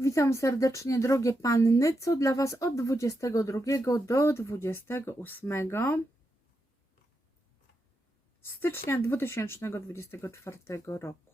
Witam serdecznie, drogie panny. Co dla Was od 22 do 28 stycznia 2024 roku?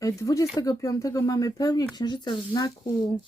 E, 25 mamy pełnię księżyca w znaku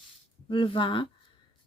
lwa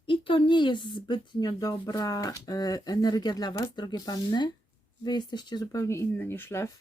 i to nie jest zbytnio dobra e, energia dla Was, drogie panny. Wy jesteście zupełnie inne niż lew.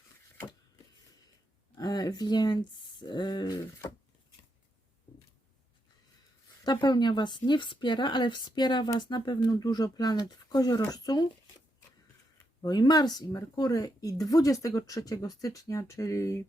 E, Więc e, ta pełnia Was nie wspiera, ale wspiera Was na pewno dużo planet w koziorożcu. Bo i Mars, i Merkury, i 23 stycznia, czyli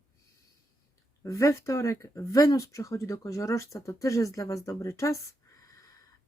we wtorek, Wenus przechodzi do koziorożca. To też jest dla Was dobry czas.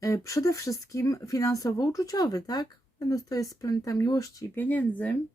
E, Przede wszystkim finansowo-uczuciowy, tak? Wenus to jest planeta miłości i pieniędzy.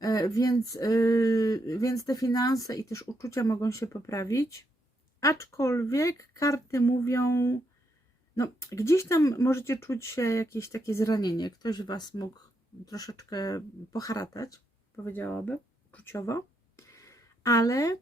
E, Więc, yy, więc te finanse i też uczucia mogą się poprawić. Aczkolwiek karty mówią, no gdzieś tam możecie czuć się jakieś takie zranienie. Ktoś Was mógł troszeczkę poharatać, powiedziałabym, uczuciowo. Ale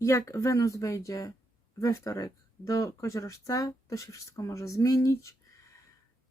jak Wenus wejdzie we wtorek do koziorożca, to się wszystko może zmienić.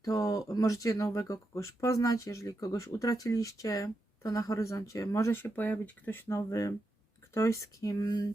To możecie nowego kogoś poznać. Jeżeli kogoś utraciliście, to na horyzoncie może się pojawić ktoś nowy, ktoś z kim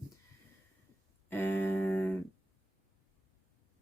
e,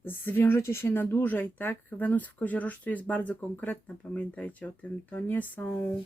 zwiążecie się na dłużej, tak? Wenus w koziorożcu jest bardzo konkretna, pamiętajcie o tym. To nie są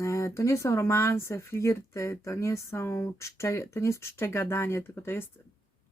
e, to nie są romanse, flirty, to nie są czcze, to nie jest czcze gadanie, tylko to jest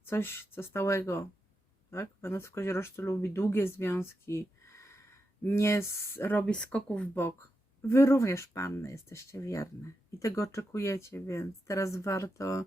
coś co stałego, tak? Wenus w koziorożcu lubi długie związki, nie robi skoków w bok. Wy również, panny, jesteście wierne i tego oczekujecie, więc teraz warto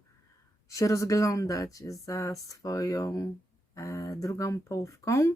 się rozglądać za swoją e, drugą połówką.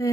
E,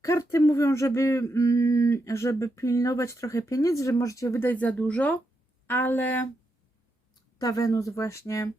karty mówią, żeby, mm, żeby pilnować trochę pieniędzy, że możecie wydać za dużo, ale ta Wenus właśnie,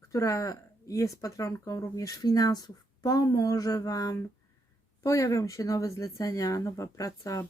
która jest patronką również finansów, pomoże Wam. Pojawią się nowe zlecenia, nowa praca,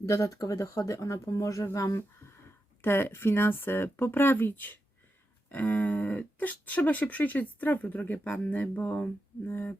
dodatkowe dochody. Ona pomoże Wam te finanse poprawić. E, Też trzeba się przyjrzeć zdrowiu, drogie panny, bo e,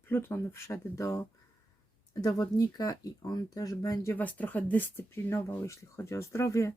Pluton wszedł do dowodnika i on też będzie Was trochę dyscyplinował, jeśli chodzi o zdrowie.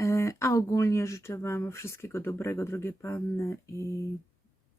E, A ogólnie życzę Wam wszystkiego dobrego, drogie panny, i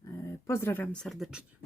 e, pozdrawiam serdecznie.